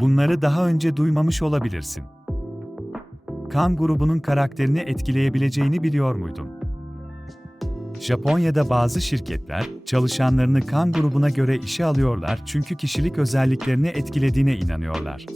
Bunları daha önce duymamış olabilirsin. Kan grubunun karakterini etkileyebileceğini biliyor muydun? Japonya'da bazı şirketler çalışanlarını kan grubuna göre işe alıyorlar çünkü kişilik özelliklerini etkilediğine inanıyorlar.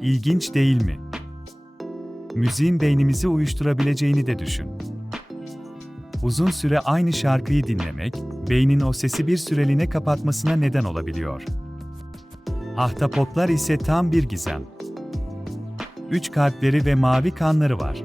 İlginç değil mi? Müziğin beynimizi uyuşturabileceğini de düşün. Uzun süre aynı şarkıyı dinlemek, beynin o sesi bir süreliğine kapatmasına neden olabiliyor. Ahtapotlar ise tam bir gizem. Üç kalpleri ve mavi kanları var.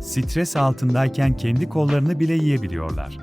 Stres altındayken kendi kollarını bile yiyebiliyorlar.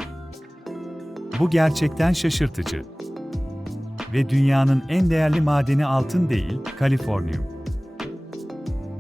Bu gerçekten şaşırtıcı. Ve dünyanın en değerli madeni altın değil, Kaliforniyum.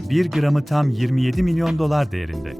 1 gramı tam 27 milyon dolar değerinde.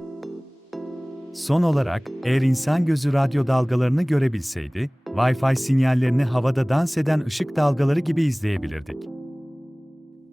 Son olarak, eğer insan gözü radyo dalgalarını görebilseydi, Wi-Fi sinyallerini havada dans eden ışık dalgaları gibi izleyebilirdik.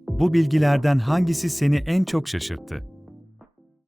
Bu bilgilerden hangisi seni en çok şaşırttı?